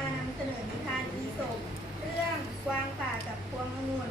มานำเสนอนิทานอีสปเรื่องกวางป่ากับพวงองุ่น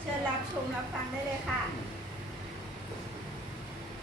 เชิญรับชมรับฟังได้เลยค่ะ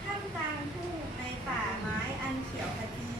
ท่ามกลางทุ่งในป่าไม้อันเขียวขจี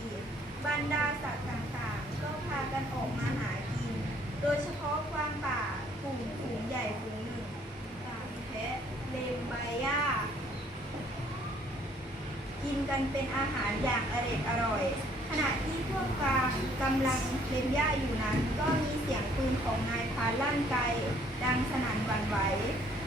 บรรดาสัตว์ต่างๆ ก็พากันออกมาหากิน โดยเฉพาะกวางป่ากลุ่มฝูงใหญ่ฝูงหนึ่งต่างแพะเลมใบหญ้ากินกันเป็นอาหารอย่างอร็ดอร่อย ณะที่พวกกากำลังเล็มหญ้าอยู่นั้น ก็มีเสียงปืนของนายพานลั่นไกลดังสนั่นหวั่นไหว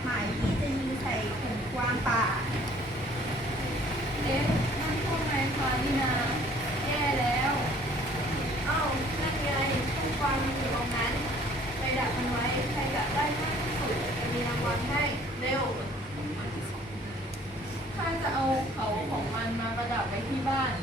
หมายที่จะยิงใส่กลุ่มกวางป่า เอ๊ะนั่นพวกนายพานนี่นาแย่แล้ว เอ้านั่นไงทุกความมันอยู่ตรงนั้น ไปดักมันไว้ ใครดักได้มากที่สุดจะมีรางวัลให้ เร็ว ข้าจะเอาเขาของมันมาประดับไว้ที่บ้าน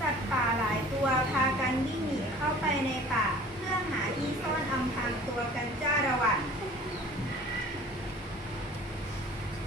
สัตว์ป่าหลายตัวพากันวิ่งหนีเข้าไปในป่า เพื่อหาที่ซ่อนอำพรางตัวกันจ้าระหวัด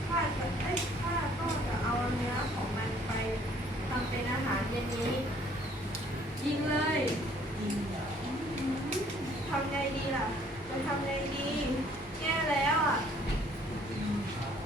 ข้าจะเอ้ยข้าก็จะเอาเนื้อของมันไปทำเป็นอาหารเย็นนี้ ยิงเลย ทำไงดีล่ะ จะทำไงดีแย่แล้วอะ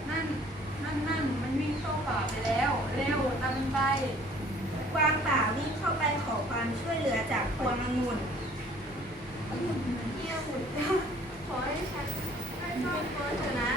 นั่น นั่นนั่นมันวิ่งเข้าป่าไปแล้ว เร็วตามมันไป กวางป่าวิ่งเข้าไปขอความช่วยเหลือจากพวงองุ่น เยี่ยมหมุนขอให้ฉันได้ซ่อนตัวเถอะนะ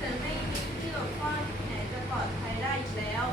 ฉันไม่มีที่หลบซ่อนที่ไหนจะปลอดภัยได้อีกแล้ว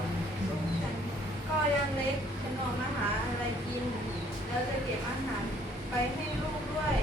ลูกฉันก็ยังเล็กฉันออกมาหาอะไรกิน แล้วจะเก็บอาหารไป ให้ลูกด้วย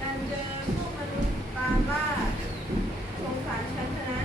การเจอพวกมนุษย์ตามล่าสงสารฉันเถอะนะ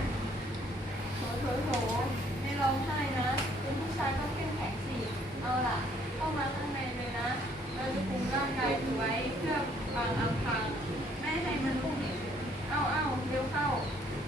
โถโถโถไม่ร้องไห้นะ เป็นผู้ชายก็เข้มแข็งสิ เอาล่ะ เข้ามาข้างในเลยนะ เราจะคุมร่างกายถือไว้เพื่อบังอำพรางไม่ให้มันลูกเห็น เอาเอาเร็วเข้า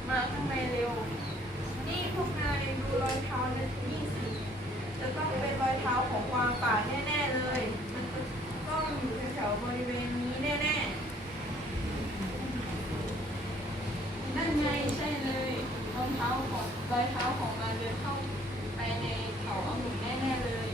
มาข้างในเร็ว นี่พวกนายดูรอยเท้านั่นนี่สิ จะต้องเป็นรอยเท้าของกวางป่าแน่ๆเลย มันจะต้องอยู่แถวๆบริเวณนี้แน่ๆ นั่นไงใช่เลยรองเท้าของ รอยเท้าของมันเดินเข้าไปในเขาองุ่นแน่ๆเลย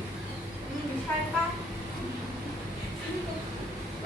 อืมใช่ปะ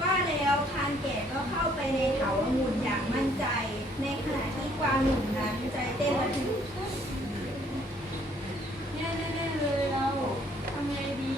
ว่าแล้วพรานแก่ก็เข้าไปในเขาองุ่นอย่างมั่นใจ ในขณะที่กวางหนุ่มนั้นใจเต้นระทึก แย่แน่ๆเลยเราทำไงดี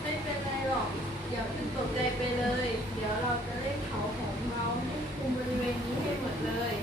ไม่เป็นไรหรอกอย่าเพิ่งตกใจไปเลย เดี๋ยวเราจะเล่นเขาของเราให้คุมบริเวณนี้ให้หมดเลย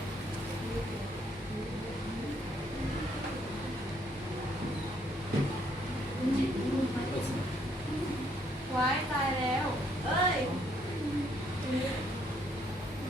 ไว้ตายแล้ว เอ้ย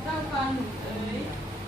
เจ้ากวางหนุ่มเอ๋ย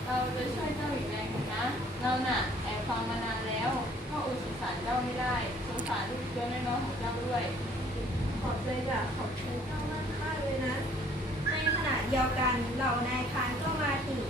เราจะช่วยเจ้าอีกแรงหนึ่งนะ เราน่ะแอบฟังมานานแล้วก็อดสงสารเจ้าไม่ได้สงสารลูกตัวน้อยๆของเจ้าด้วย ขอบใจจ้ะขอบใจเจ้ามากค่าเลยนะ ในขณะเดียวกันเหล่านายพรานก็มาถึง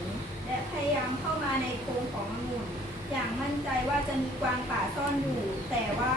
และพยายามเข้ามาในโพรงขององุ่นอย่างมั่นใจว่าจะมีกวางป่าซ่อนอยู่ แต่ว่า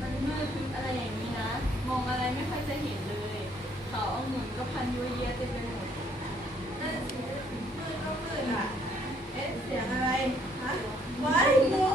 มันมืดทึบอะไรอย่างนี้นะ มองอะไรไม่ค่อยจะเห็นเลย เขาเอาหนุนก็พันยัวเยียเต็มไปหมด นั่นสิมืดก็มืดอะ เอ๊ะ เสียงอะไร ฮะว้ายงู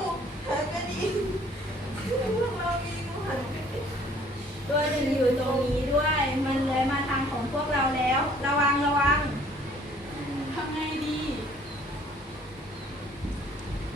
หันกระดิ่งพวกเรามีงูหันกระดิ่ง ตัวหนึ่งอยู่ตรงนี้ด้วย มันเลื้อยมาทางของพวกเราแล้ว ระวังระวัง ทำไงดี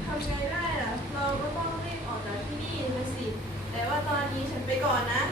ทำไงได้ล่ะ เราก็ต้องรีบออกจากที่นี่เลยสิ แต่ว่าตอนนี้ฉันไปก่อนนะ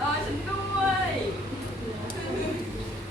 รอฉันด้วย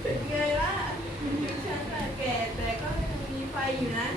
เป็นไงล่ะถึงฉันจะแก่แต่ก็ยังมีไฟอยู่นะ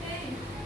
เฮ้ย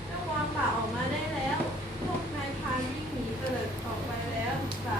เจ้ากวางป่าออกมาได้แล้ว พวกนายพรานวิ่งหนีเตลิดออกไปแล้วจ้ะ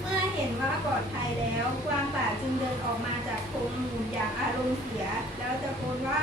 เมื่อเห็นว่าปลอดภัยแล้ว กวางป่าจึง เดินออกมาจากโพรงองุ่นอย่างอารมณ์เสีย แล้วตะโกนว่า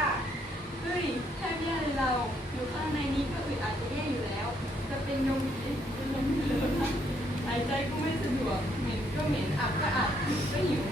เฮ้ยแทบแย่เลยเราอยู่ข้างในนี้ก็อึดอัดจะแย่อยู่แล้ว จะเป็นลมเป็นลมเลวนะหายใจก็ไม่สะดวกเหม็นก็เหม็นอับก็อับก็หิว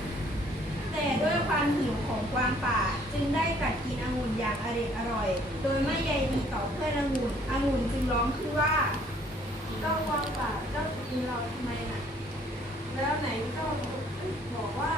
แต่ด้วยความหิวของกวางป่าจึงได้กัดกินองุ่นอย่างอร็ดอร่อย โดยไม่ใยดีต่อเพื่อนองุ่นองุ่นจึงร้องขึ้นว่าเจ้ากวางป่าเจ้าจะกินเราทำไมน่ะ แล้วไหนเจ้าบอกว่า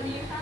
Thank you.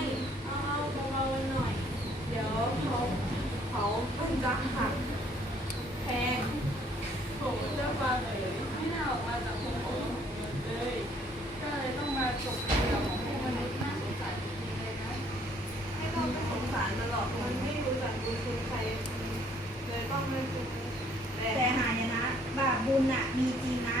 น่ะมีจริงนะ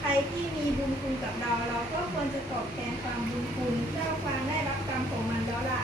ใครที่มีบุญคุณกับเรา เราก็ควรจะตอบแทนความบุญคุณเจ้าฟามได้รับกรรมของมันแล้วล่ะ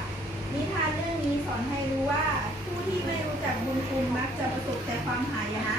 นิทานเรื่องนี้สอนให้รู้ว่า ผู้ที่ไม่รู้จักบุญคุณมักจะประสบแต่ความหายนะ